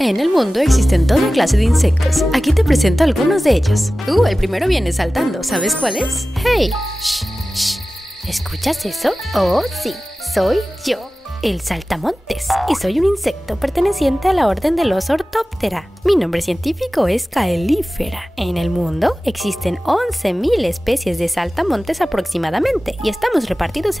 En el mundo existen toda clase de insectos. Aquí te presento algunos de ellos. Uh, el primero viene saltando. ¿Sabes cuál es? ¡Hey! Shh, shh. ¿Escuchas eso? Oh, sí, soy yo el saltamontes y soy un insecto perteneciente a la orden de los ortóptera. Mi nombre científico es Caelífera. En el mundo existen 11.000 especies de saltamontes aproximadamente y estamos repartidos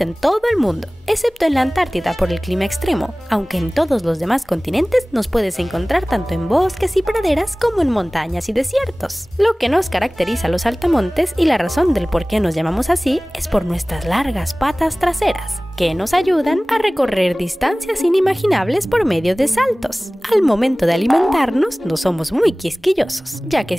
en todo el mundo, excepto en la Antártida por el clima extremo, aunque en todos los demás continentes nos puedes encontrar tanto en bosques y praderas como en montañas y desiertos. Lo que nos caracteriza a los saltamontes y la razón del por qué nos llamamos así es por nuestras largas patas traseras, que nos ayudan a recorrer distancias inimaginables por medio de saltos. Al momento de alimentarnos, somos muy quisquillosos, ya que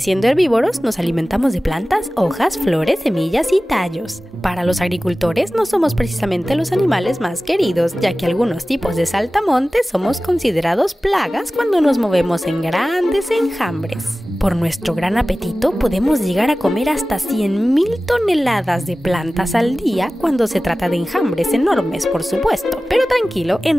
siendo herbívoros nos alimentamos de plantas, hojas, flores, semillas y tallos. Para los agricultores no somos precisamente los animales más queridos, ya que algunos tipos de saltamontes somos considerados plagas cuando nos movemos en grandes enjambres. Por nuestro gran apetito podemos llegar a comer hasta 100.000 toneladas de plantas al día cuando se trata de enjambres enormes, por supuesto. Pero tranquilo, en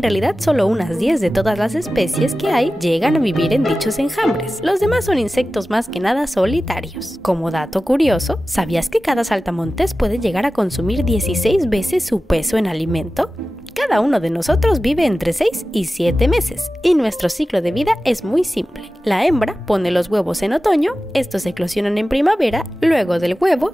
realidad solo unas 10 de todas las especies que hay llegan a vivir en dichos enjambres. Los demás son insectos más que nada solitarios. Como dato curioso, ¿sabías que cada saltamontes puede llegar a consumir 16 veces su peso en alimento? Cada uno de nosotros vive entre 6 y 7 meses y nuestro ciclo de vida es muy simple. La hembra pone los huevos en otoño, estos eclosionan en primavera, luego del huevo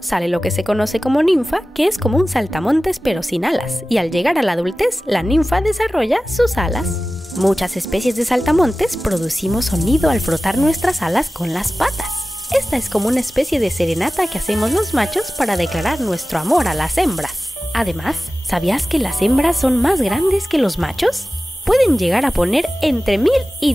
sale lo que se conoce como ninfa, que es como un saltamontes pero sin alas, y al llegar a la adultez, la ninfa desarrolla sus alas. Muchas especies de saltamontes producimos sonido al frotar nuestras alas con las patas. Esta es como una especie de serenata que hacemos los machos para declarar nuestro amor a las hembras. Además, ¿sabías que las hembras son más grandes que los machos? Pueden llegar a poner entre mil y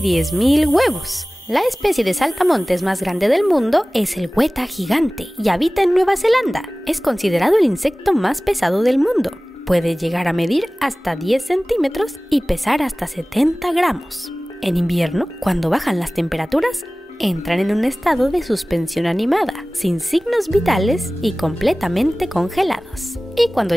diez mil huevos. La especie de saltamontes más grande del mundo es el hueta gigante y habita en Nueva Zelanda. Es considerado el insecto más pesado del mundo. Puede llegar a medir hasta 10 centímetros y pesar hasta 70 gramos. En invierno, cuando bajan las temperaturas, entran en un estado de suspensión animada, sin signos vitales y completamente congelados. Y cuando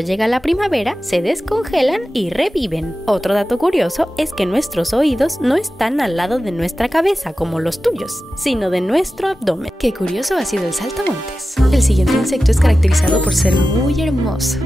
llega la primavera, se descongelan y reviven. Otro dato curioso es que nuestros oídos no están al lado de nuestra cabeza como los tuyos, sino de nuestro abdomen. Qué curioso ha sido el saltamontes. El siguiente insecto es caracterizado por ser muy hermoso.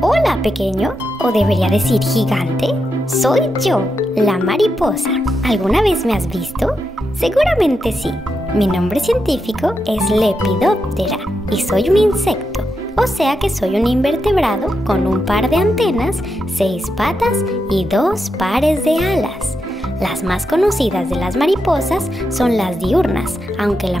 Hola pequeño, o debería decir gigante. Soy yo, la mariposa. ¿Alguna vez me has visto? Seguramente sí. Mi nombre científico es Lepidoptera y soy un insecto, o sea que soy un invertebrado con un par de antenas, seis patas y dos pares de alas. Las más conocidas de las mariposas son las diurnas, aunque la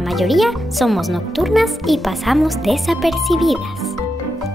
mayoría somos nocturnas y pasamos desapercibidas.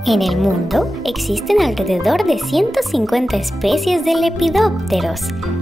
En el mundo existen alrededor de 150 especies de lepidópteros,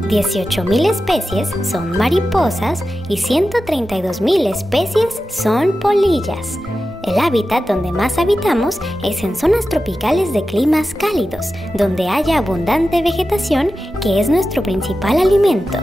18.000 especies son mariposas y 132.000 especies son polillas. El hábitat donde más habitamos es en zonas tropicales de climas cálidos, donde haya abundante vegetación que es nuestro principal alimento.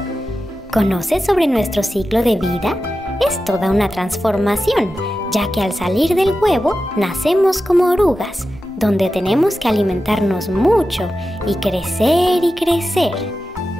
¿Conoces sobre nuestro ciclo de vida? Es toda una transformación, ya que al salir del huevo nacemos como orugas, donde tenemos que alimentarnos mucho y crecer y crecer.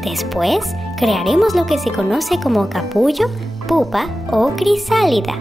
Después crearemos lo que se conoce como capullo, pupa o crisálida.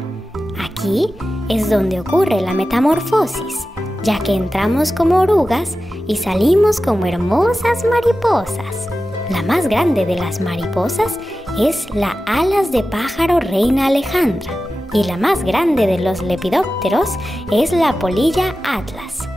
Aquí es donde ocurre la metamorfosis, ya que entramos como orugas y salimos como hermosas mariposas. La más grande de las mariposas es la alas de pájaro reina Alejandra y la más grande de los lepidópteros es la polilla atlas.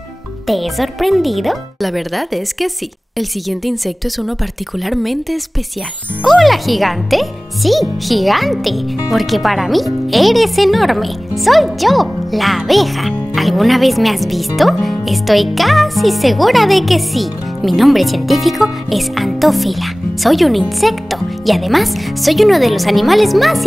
¿Te he sorprendido? La verdad es que sí. El siguiente insecto es uno particularmente especial. ¡Hola, gigante! Sí, gigante, porque para mí eres enorme. Soy yo, la abeja. ¿Alguna vez me has visto? Estoy casi segura de que sí. Mi nombre científico es Antófila. Soy un insecto y además soy uno de los animales más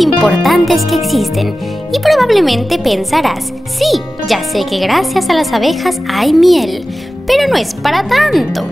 importantes que existen. Y probablemente pensarás, sí, ya sé que gracias a las abejas hay miel, pero no es para tanto.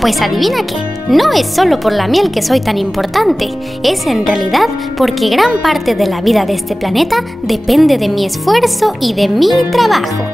Pues adivina qué, no es solo por la miel que soy tan importante, es en realidad porque gran parte de la vida de este planeta depende de mi esfuerzo y de mi trabajo.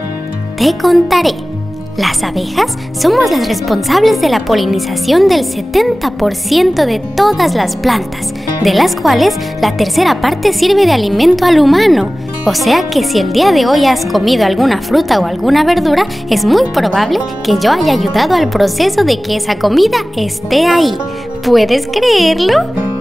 Te contaré. Las abejas somos las responsables de la polinización del 70% de todas las plantas, de las cuales la tercera parte sirve de alimento al humano. O sea que si el día de hoy has comido alguna fruta o alguna verdura, es muy probable que yo haya ayudado al proceso de que esa comida esté ahí. ¿Puedes creerlo?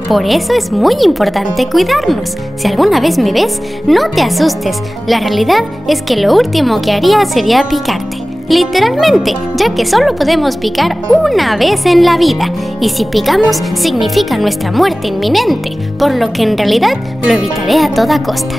Por eso es muy importante cuidarnos. Si alguna vez me ves, no te asustes. La realidad es que lo último que haría sería picarte. Literalmente, ya que solo podemos picar una vez en la vida. Y si picamos, significa nuestra muerte inminente, por lo que en realidad lo evitaré a toda costa.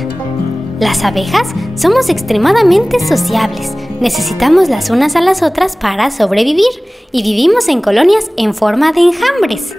Las abejas somos extremadamente sociables. Necesitamos las unas a las otras para sobrevivir y vivimos en colonias en forma de enjambres.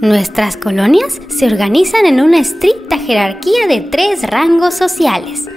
Nuestras colonias se organizan en una estricta jerarquía de tres rangos sociales.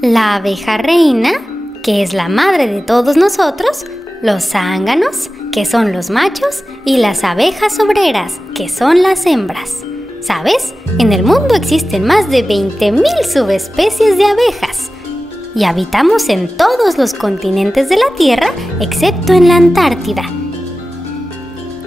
La abeja reina, que es la madre de todos nosotros, los zánganos, que son los machos, y las abejas obreras, que son las hembras. ¿Sabes? En el mundo existen más de 20.000 subespecies de abejas y habitamos en todos los continentes de la Tierra excepto en la Antártida.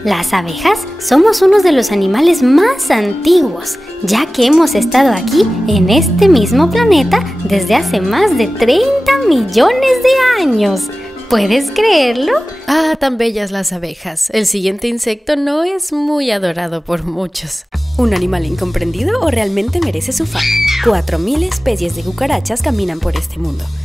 Las abejas somos uno de los animales más antiguos, ya que hemos estado aquí en este mismo planeta desde hace más de 30 millones de años. ¿Puedes creerlo? Ah, tan bellas las abejas. El siguiente insecto no es muy adorado por muchos. ¿Un animal incomprendido o realmente merece su fama? 4.000 especies de cucarachas caminan por este mundo.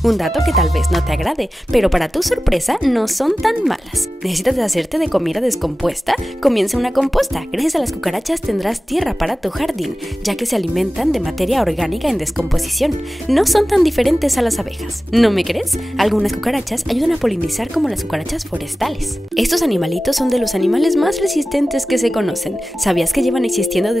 Un dato que tal vez no te agrade, pero para tu sorpresa no son tan malas. ¿Necesitas hacerte de comida descompuesta? Comienza una composta. Gracias a las cucarachas tendrás tierra para tu jardín, ya que se alimentan de materia orgánica en descomposición. No son tan diferentes a las abejas. ¿No me crees? Algunas cucarachas ayudan a polinizar como las cucarachas forestales. Estos animalitos son de los animales más resistentes que se conocen. ¿Sabías que llevan existiendo desde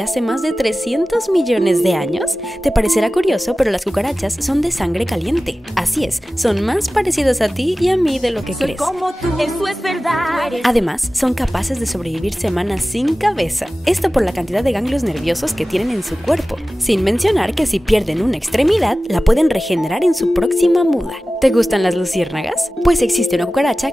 hace más de 300 millones de años? Te parecerá curioso, pero las cucarachas son de sangre caliente. Así es, son más parecidas a ti y a mí de lo que crees. eso es verdad. Además, son capaces de sobrevivir semanas sin cabeza. Esto por la cantidad de ganglios nerviosos que tienen en su cuerpo. Sin mencionar que si pierden una extremidad, la pueden regenerar en su próxima muda. ¿Te gustan las luciérnagas? Pues existe una cucaracha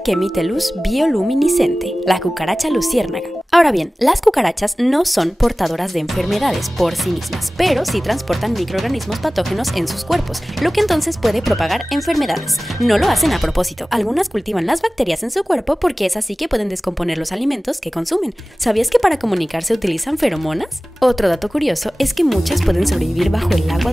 que emite luz bioluminiscente, la cucaracha luciérnaga. Ahora bien, las cucarachas no son portadoras de enfermedades por sí mismas, pero sí transportan microorganismos patógenos en sus cuerpos, lo que entonces puede propagar enfermedades. No lo hacen a propósito, algunas cultivan las bacterias en su cuerpo porque es así que pueden descomponer los alimentos que consumen. ¿Sabías que para comunicarse utilizan feromonas? Otro dato curioso es que muchas pueden sobrevivir bajo el agua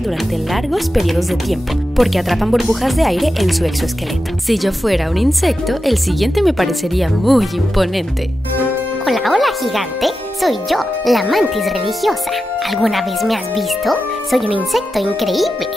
durante largos periodos de tiempo, porque atrapan burbujas de aire en su exoesqueleto. Si yo fuera un insecto, el siguiente me parecería muy imponente. Hola, hola gigante, soy yo, la mantis religiosa. ¿Alguna vez me has visto? Soy un insecto increíble.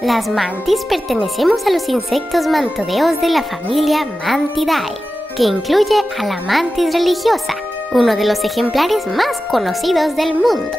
Las mantis pertenecemos a los insectos mantodeos de la familia Mantidae, que incluye a la mantis religiosa, uno de los ejemplares más conocidos del mundo.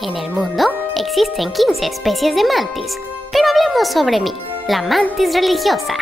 En el mundo existen 15 especies de mantis, pero hablemos sobre mí, la mantis religiosa.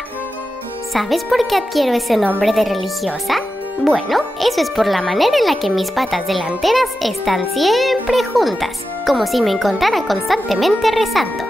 ¿Sabes por qué adquiero ese nombre de religiosa? Bueno, eso es por la manera en la que mis patas delanteras están siempre juntas, como si me encontrara constantemente rezando.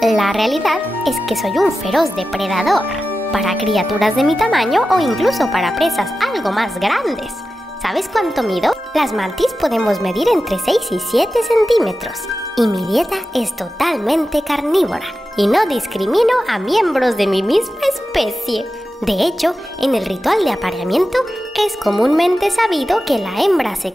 La realidad es que soy un feroz depredador, para criaturas de mi tamaño o incluso para presas algo más grandes. ¿Sabes cuánto mido? Las mantis podemos medir entre 6 y 7 centímetros, y mi dieta es totalmente carnívora, y no discrimino a miembros de mi misma especie. De hecho, en el ritual de apareamiento es comúnmente sabido que la hembra se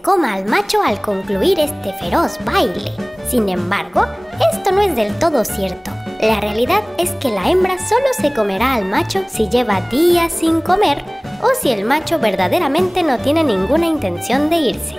coma al macho al concluir este feroz baile. Sin embargo, esto no es del todo cierto. La realidad es que la hembra solo se comerá al macho si lleva días sin comer o si el macho verdaderamente no tiene ninguna intención de irse.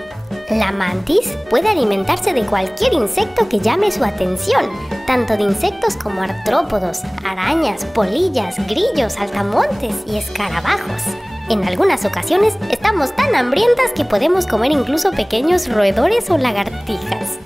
La mantis puede alimentarse de cualquier insecto que llame su atención, tanto de insectos como artrópodos, arañas, polillas, grillos, altamontes y escarabajos. En algunas ocasiones estamos tan hambrientas que podemos comer incluso pequeños roedores o lagartijas.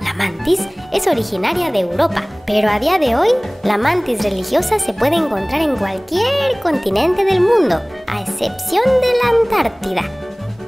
La mantis es originaria de Europa, pero a día de hoy la mantis religiosa se puede encontrar en cualquier continente del mundo, a excepción de la Antártida.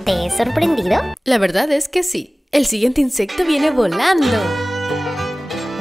¿Te he sorprendido? La verdad es que sí. El siguiente insecto viene volando.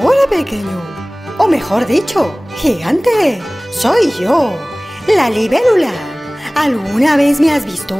Hola, pequeño. O mejor dicho, gigante. Soy yo. la libélula. ¿Alguna vez me has visto?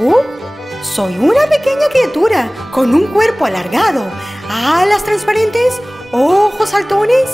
Soy una pequeña criatura con un cuerpo alargado, alas transparentes, ojos saltones.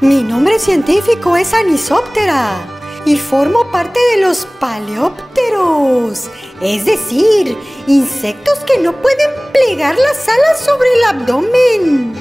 Mi nombre científico es Anisoptera y formo parte de los paleópteros, es decir, insectos que no pueden plegar las alas sobre el abdomen.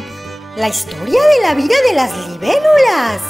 La historia de la vida de las libélulas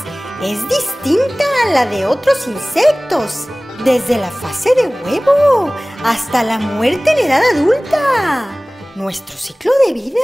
es distinta a la de otros insectos, desde la fase de huevo hasta la muerte en edad adulta. Nuestro ciclo de vida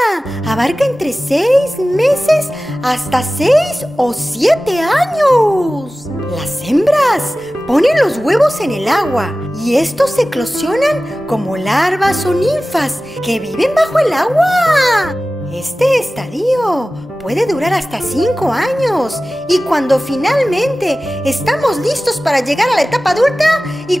abarca entre seis meses hasta seis o siete años. Las hembras ponen los huevos en el agua y estos eclosionan como larvas o ninfas que viven bajo el agua. Este estadio puede durar hasta 5 años y cuando finalmente estamos listos para llegar a la etapa adulta y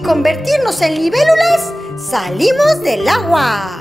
convertirnos en libélulas, salimos del agua.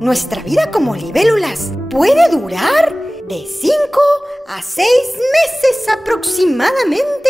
Nuestra vida como libélulas puede durar de 5 a 6 meses aproximadamente.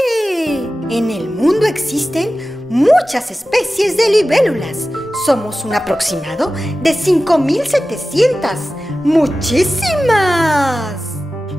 En el mundo existen muchas especies de libélulas. Somos un aproximado de 5.700 muchísimas.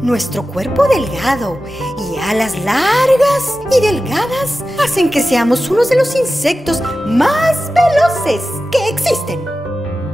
Nuestro cuerpo delgado y alas largas y delgadas hacen que seamos uno de los insectos más veloces que existen.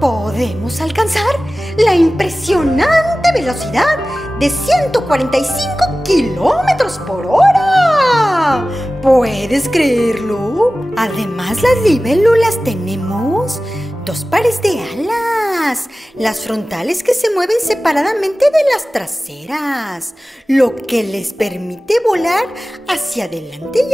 Podemos alcanzar la impresionante velocidad de 145 kilómetros por hora. ¿Puedes creerlo? Además, las libélulas tenemos dos pares de alas, las frontales que se mueven separadamente de las traseras, lo que les permite volar hacia adelante y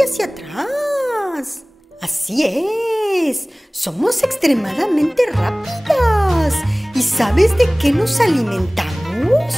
hacia atrás. Así es, somos extremadamente rápidas. ¿Y sabes de qué nos alimentamos?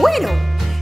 Bueno,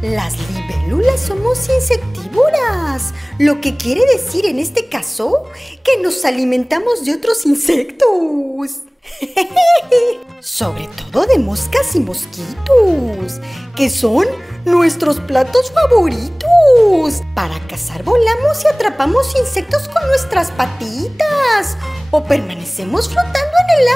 las libélulas somos insectívoras, lo que quiere decir en este caso que nos alimentamos de otros insectos. Sobre todo de moscas y mosquitos, que son nuestros platos favoritos. Para cazar volamos y atrapamos insectos con nuestras patitas o permanecemos flotando en el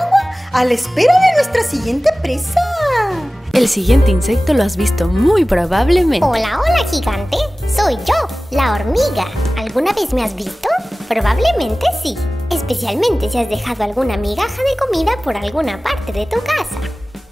agua a la espera de nuestra siguiente presa. El siguiente insecto lo has visto muy probablemente. Hola, hola gigante. Soy yo, la hormiga. ¿Alguna vez me has visto? Probablemente sí. Especialmente si has dejado alguna migaja de comida por alguna parte de tu casa.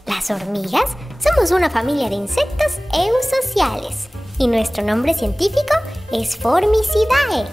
Las hormigas somos una familia de insectos eusociales y nuestro nombre científico es Formicidae.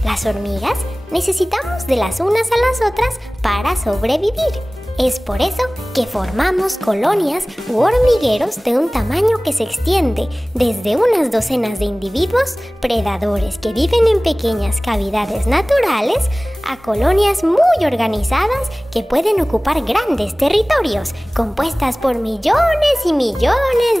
Las hormigas necesitamos de las unas a las otras para sobrevivir es por eso que formamos colonias u hormigueros de un tamaño que se extiende desde unas docenas de individuos predadores que viven en pequeñas cavidades naturales a colonias muy organizadas que pueden ocupar grandes territorios compuestas por millones y millones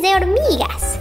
de hormigas.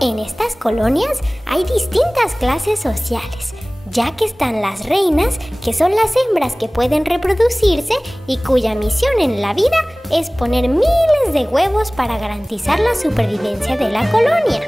En estas colonias hay distintas clases sociales, ya que están las reinas, que son las hembras que pueden reproducirse y cuya misión en la vida es poner miles de huevos para garantizar la supervivencia de la colonia.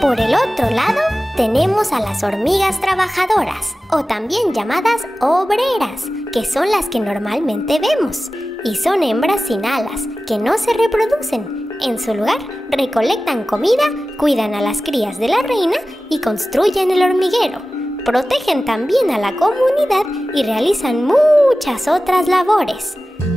Por el otro lado, tenemos a las hormigas trabajadoras, o también llamadas obreras, que son las que normalmente vemos, y son hembras sin alas, que no se reproducen, en su lugar, recolectan comida, cuidan a las crías de la reina y construyen el hormiguero. Protegen también a la comunidad y realizan muchas otras labores.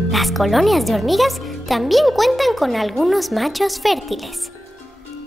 Las colonias de hormigas también cuentan con algunos machos fértiles.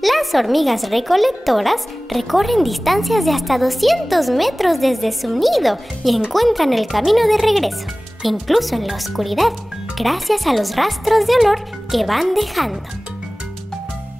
Las hormigas recolectoras recorren distancias de hasta 200 metros desde su nido y encuentran el camino de regreso, incluso en la oscuridad, gracias a los rastros de olor que van dejando.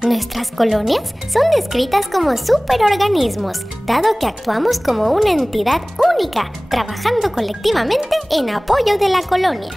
Nuestras colonias son descritas como superorganismos, dado que actuamos como una entidad única, trabajando colectivamente en apoyo de la colonia.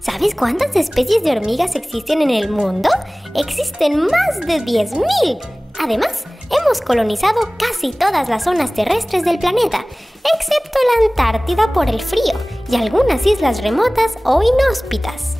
¿Sabes cuántas especies de hormigas existen en el mundo? Existen más de 10.000. Además, hemos colonizado casi todas las zonas terrestres del planeta, excepto la Antártida por el frío y algunas islas remotas o inhóspitas.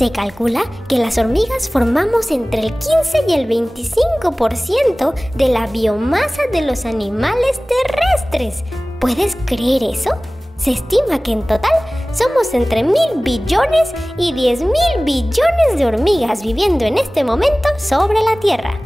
Se calcula que las hormigas formamos entre el 15 y el 25% de la biomasa de los animales terrestres. ¿Puedes creer eso? Se estima que en total somos entre mil billones y diez mil billones de hormigas viviendo en este momento sobre la Tierra.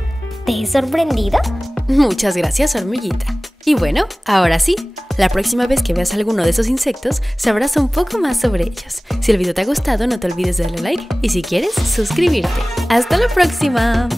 ¿Te he sorprendido? Muchas gracias, hormiguita. Y bueno, ahora sí, la próxima vez que veas alguno de esos insectos, sabrás un poco más sobre ellos. Si el video te ha gustado, no te olvides de darle like y si quieres, suscribirte. ¡Hasta la próxima!